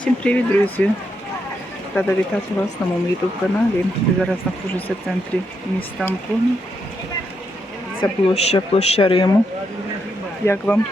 Всім привіт, друзі! Рада вітати вас на моєму youtube каналі. Зараз знаходжуся в центрі міста Ампона. Це площа, площа Риму. Як вам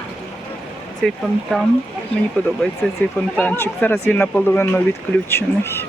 цей фонтан? Мені подобається цей фонтанчик. Зараз він наполовину відключений.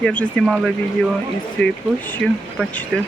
Я вже знімала відео із цієї площі. Бачите,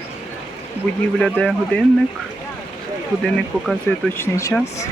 будівля, де годинник. Годинник показує точний час.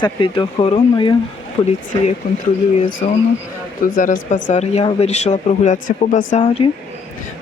Все під охороною. Поліція контролює зону. Тут зараз базар. Я вирішила прогулятися по базарі.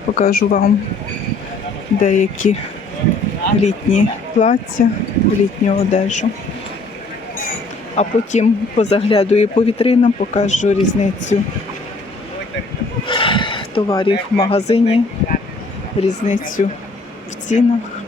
Покажу вам деякі літні плаття, літню одежу. А потім позаглядую по вітринам, покажу різницю товарів в магазині, різницю в цінах.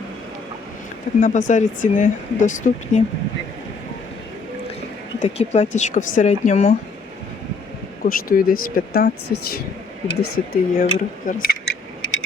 Так на базарі ціни доступні. Такі платічко в середньому коштує десь 15 від 10 євро. Зараз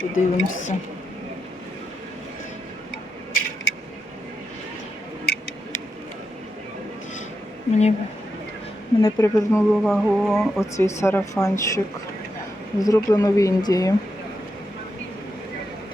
подивимося. Мені мене привернуло увагу оцей сарафанчик. Зроблено в Індії.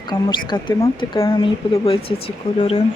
Така морська тематика. Мені подобаються ці кольори.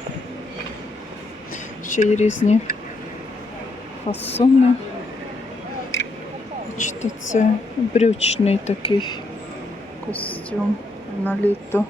Ще є різні фасони. Бачите, це брючний такий костюм на літо.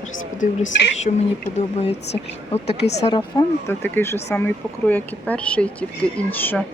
Зараз подивлюся, що мені подобається. От такий сарафан, то такий же самий покрой, як і перший, тільки інша,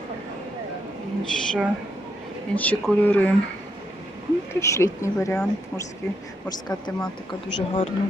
інша, інші кольори. Ну, теж літній варіант, морський, морська тематика дуже гарна.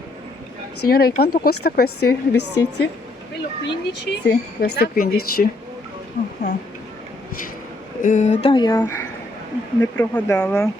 Signora, e quanto costa questi vestiti? Quello 15? Sì, questo 15. Ага. Е, да, я не прогадала.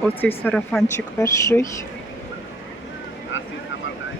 Оцей сарафанчик перший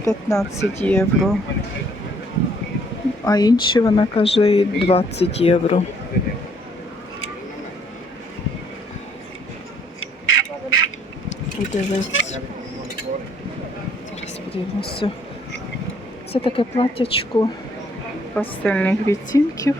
15 євро. А інший вона каже і 20 євро. Подивись. Зараз подивимося. Це таке платячко пастельних відтінків.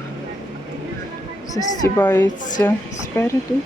Застібається спереду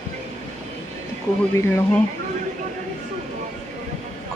такого вільного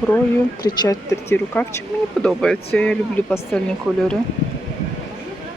крою. Три четверті рукавчик. Мені подобається. Я люблю пастельні кольори.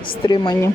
Стримані.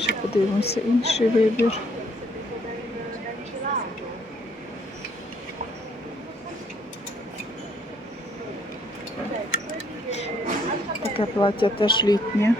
Ще подивимося інший вибір. Таке плаття теж літнє,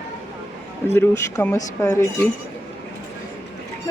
з рюшками спереді.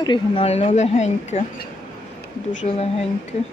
Оригінальне, легеньке, дуже легеньке.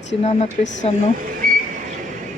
Ціна написано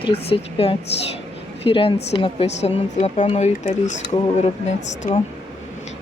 35. Фіренце написано, напевно, італійського виробництва.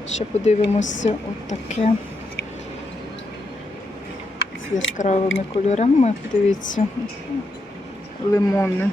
Ще подивимося отаке з яскравими кольорами. Подивіться, лимони.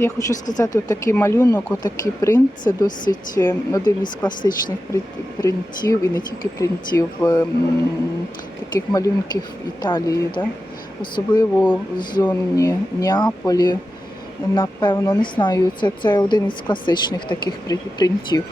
Я хочу сказати, отакий малюнок, отакий принт це досить е, один із класичних при- принтів, і не тільки принтів, е, таких малюнків Італії. Да? Особливо в зоні Неаполі. Напевно, не знаю, це, це один із класичних таких при- принтів.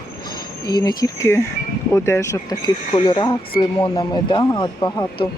І не тільки одежа в таких кольорах з лимонами, да? а багато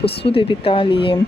посуди в Італії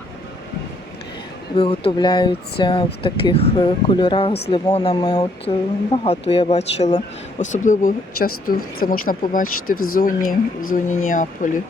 виготовляються в таких е, кольорах з лимонами. От е, багато я бачила. Особливо часто це можна побачити в зоні, в зоні Неаполі.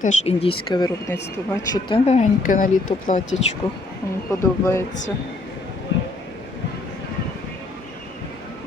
Теж індійське виробництво. Бачите, легеньке на літо платічко. Мені подобається.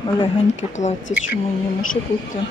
Легеньке плаття, чому може бути.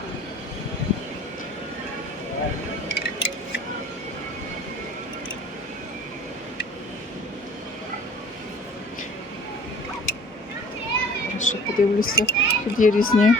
Ще подивлюся. Тут є різні,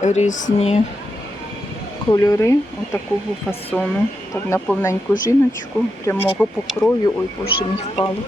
різні кольори отакого фасону. Так, на повненьку жіночку, прямого покрою. Ой, боже, мій впало.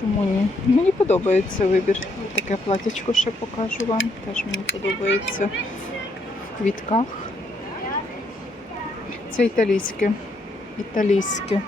Чому ні? Мені подобається вибір. Таке платячко ще покажу вам. Теж мені подобається в квітках. Це італійське. Італійське.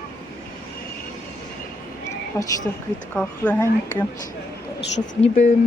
Бачите, в квітках легеньке. Шов, ніби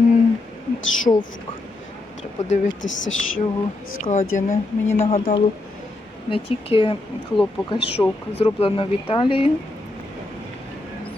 шовк. Треба подивитися, з чого складене. Мені нагадало не тільки хлопок, а й шовк. Зроблено в Італії.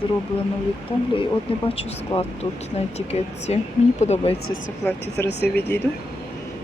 Зроблено в Італії. От не бачу склад тут на етикетці. Мені подобається це плаття. Зараз я відійду.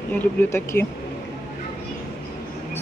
Я люблю такі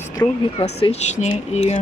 строгі, класичні і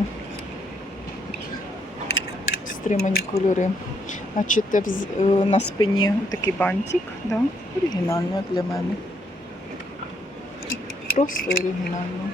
стримані кольори. Значить, е, на спині такий бантик, да? оригінально для мене. Просто оригінально.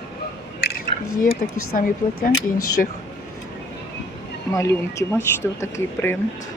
Є такі ж самі плаття інших малюнків. Бачите, отакий принт.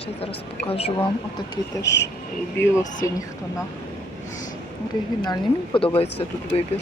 Ще зараз покажу вам отакий теж біло-синіх тонах. Оригінальний. Мені подобається тут вибір.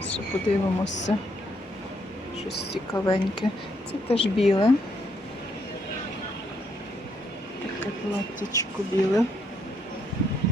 Зараз подивимося. Щось цікавеньке. Це теж біле. Таке платтячко біле.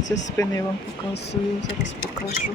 Це спини вам показую. Зараз покажу.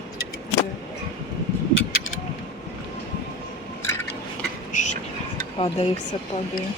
Падає, все падає.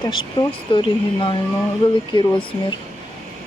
Теж просто оригінально, великий розмір.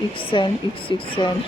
XL, XXL.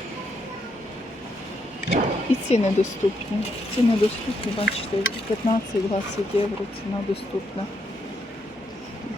І ціни доступні. Ціни доступні, бачите, 15-20 євро ціна доступна.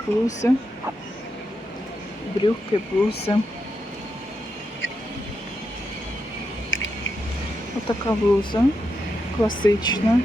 Блузи, брюки, блузи. Отака блуза, класична.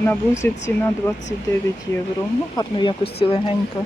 На блузі ціна 29 євро. Ну, гарної якості легенька,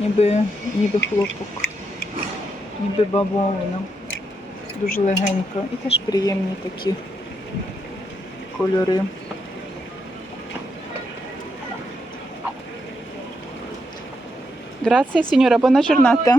ніби, ніби хлопок, ніби бавовна. Дуже легенька. І теж приємні такі кольори. Grazie signora, buona giornata.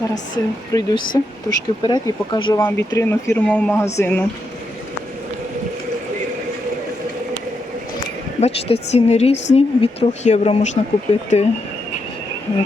Зараз е, пройдуся трошки вперед і покажу вам вітрину фірмового магазину. Бачите, ціни різні. Від 3 євро можна купити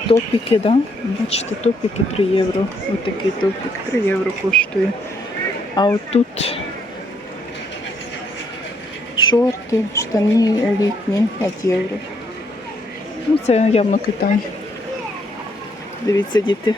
топіки, да? Бачите, топіки 3 євро. Ось такий топік 3 євро коштує. А от тут шорти, штані літні 5 євро. Ну, це явно Китай. Дивіться, діти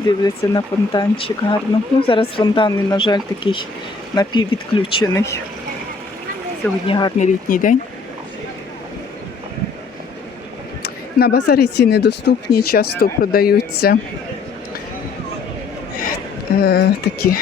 дивляться на фонтанчик гарно. Ну, зараз фонтан, на жаль, такий напіввідключений. Сьогодні гарний літній день. На базарі ціни доступні, часто продаються е, такі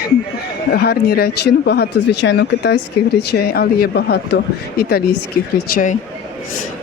гарні речі. Ну, багато, звичайно, китайських речей, але є багато італійських речей.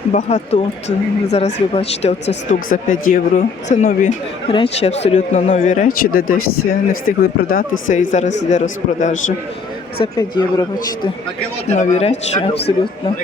Багато от, зараз ви бачите, оце стук за 5 євро. Це нові речі, абсолютно нові речі, де десь не встигли продатися і зараз йде розпродажа. За 5 євро, бачите, нові речі, абсолютно.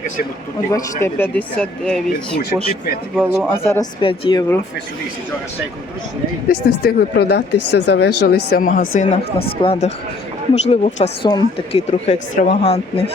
От бачите, 59 коштувало, а зараз 5 євро. Десь не встигли продатися, залежалися в магазинах, на складах. Можливо, фасон такий трохи екстравагантний.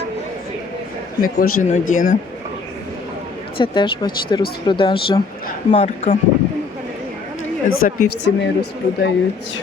Не кожен одіне. Це теж, бачите, розпродажа марка. За півціни розпродають.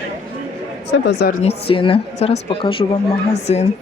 Це базарні ціни. Зараз покажу вам магазин.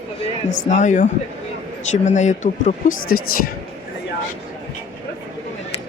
Не знаю, чи мене Ютуб пропустить.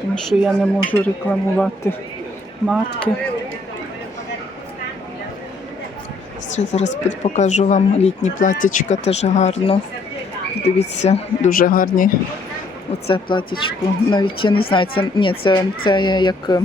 Тому що я не можу рекламувати марки. Ще зараз покажу вам літні платічка, теж гарно. Дивіться, дуже гарні. Оце платічко. Навіть я не знаю, це ні, це, це як е,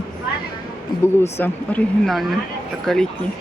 блуза. Оригінальна, така літня.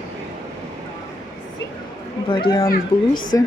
Варіант блузи.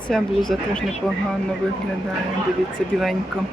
Ця блуза теж непогано виглядає. Дивіться, біленька.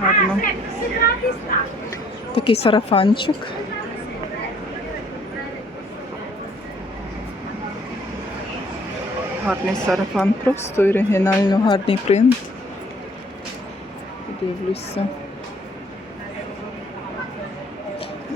Гарно. Такий сарафанчик. Гарний сарафан, просто оригінально гарний принт. Дивлюся.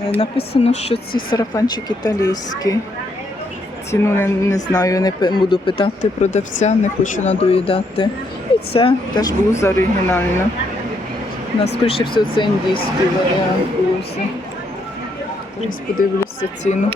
Е, Написано, що ці сарафанчик італійський. Ціну не, не знаю, не буду питати продавця, не хочу надоїдати. І це теж було за оригінально, наскільки все це індійський варіант блузи. Зараз подивлюся ціну.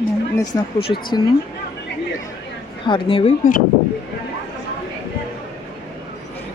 Ну, не знаходжу ціну. Гарний вибір.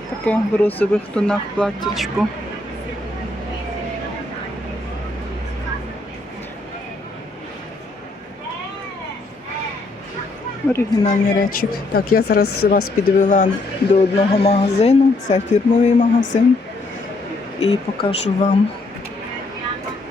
Таке в розових тонах платтячко. Оригінальні речі. Так, я зараз вас підвела до одного магазину. Це фірмовий магазин. І покажу вам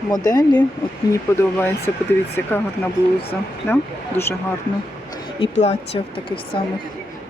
моделі. От мені подобається, подивіться, яка гарна блуза. Да? Дуже гарно. І плаття в таких самих,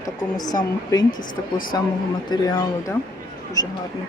такому самому принті, з такого самого матеріалу. Да? Дуже гарно.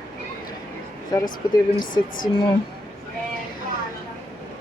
Зараз подивимося ціну.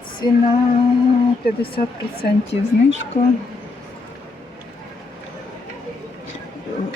Ціна 50% знижка.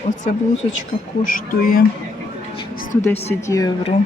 Оця блузочка коштує 110 євро.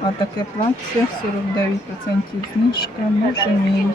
А таке плаття 49% знижка, може мій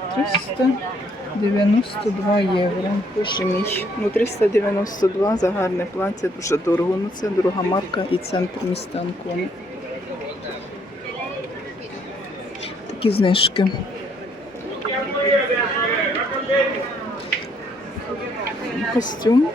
392 євро. Боже мій. Ну 392 за гарне плаття, дуже дорого. Ну це дорога марка і центр міста Анкони. Такі знижки. Костюм.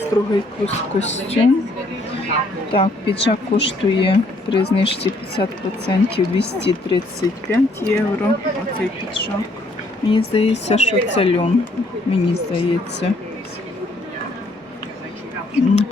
Строгий костюм. Так, піджак коштує при знижці 50% 235 євро. Оцей піджак. Мені здається, що це льон. Мені здається.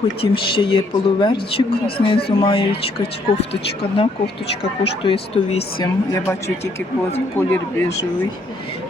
Потім ще є полуверчик, знизу маєчка, кофточка. Да? Кофточка коштує 108. Я бачу тільки колір біжевий.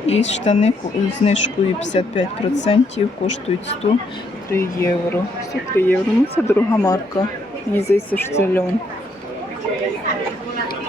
І штани знижкою 55% коштують 103 євро. 103 євро. Ну це дорога марка. Мені здається, що це льон.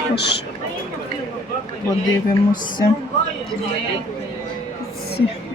Тож, подивимося.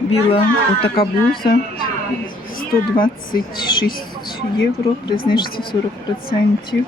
Біла отака блуза 126 євро при знижці 40%.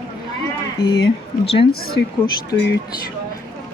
І джинси коштують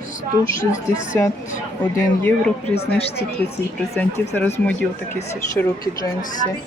161 євро при знижці 30%. Зараз в моді такі широкі джинси.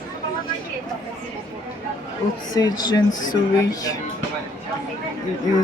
Оцей джинсовий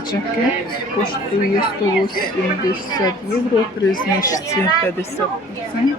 жакет коштує 180 євро при знижці 50%.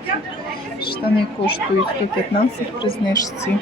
Штани коштують 115 при знижці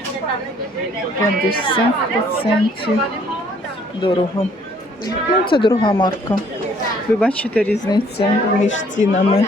50%. Дорого. Ну, це дорога марка. Ви бачите різницю між цінами,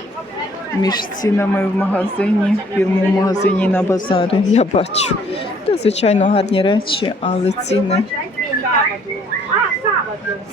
між цінами в магазині, в магазині на базарі. Я бачу. Та, звичайно, гарні речі, але ціни.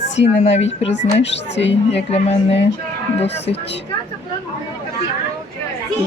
Ціни навіть при знижці, як для мене, досить,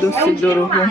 досить дорого.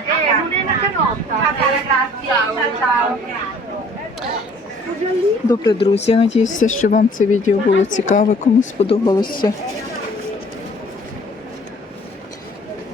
Добре, друзі, я надіюся, що вам це відео було цікаве, кому сподобалося.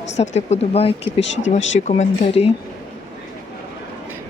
Ставте подобайки, пишіть ваші коментарі.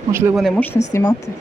Можливо, не можна знімати.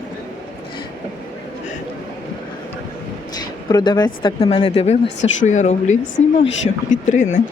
Продавець так на мене дивилася, що я роблю. Знімаю вітрини.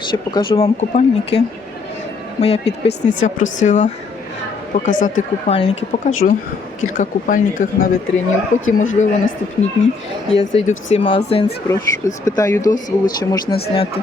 Ще покажу вам купальники. Моя підписниця просила показати купальники. Покажу кілька купальників на витрині. Потім, можливо, наступні дні я зайду в цей магазин, спрошу, спитаю дозволу, чи можна зняти.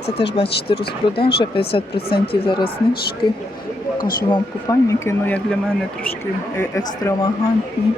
Це теж бачите, розпродажа, 50% зараз знижки. Покажу вам купальники, ну як для мене трошки е, екстравагантні.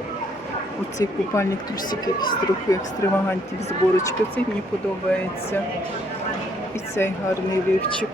Оцей купальник трусики якісь трохи екстравагантні зборочки. Цей мені подобається. І цей гарний вивчик.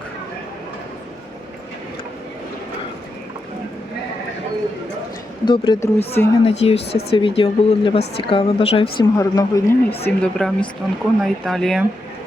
Добре, друзі. Я надіюся, це відео було для вас цікаве. Бажаю всім гарного дня і всім добра, місто Анкона, Італія.